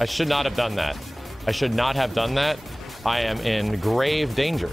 I should not have done that. I should not have done that. I am in grave danger.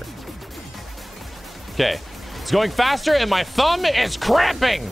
Okay. It's going faster and my thumb is cramping.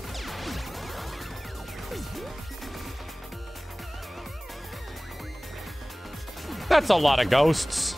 That's a lot of ghosts.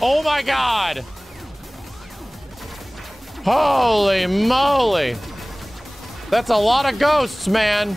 Oh my god! Holy moly! That's a lot of ghosts, man!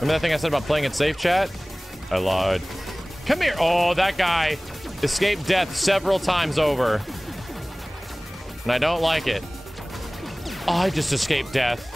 Remember that thing I said about playing it safe, chat? I lied. Come here! Oh, that guy escaped death several times over. And I don't like it. Oh, I just escaped death.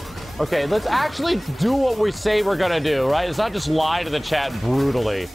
Okay, let's actually do what we say we're gonna do, right? It's not just lie to the chat brutally.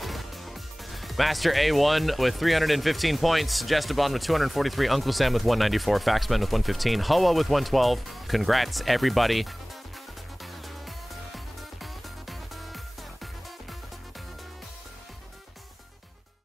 Master A1 with 315 points, Jestabon with 243, Uncle Sam with 194, Faxman with 115, Hoa with 112. Congrats, everybody.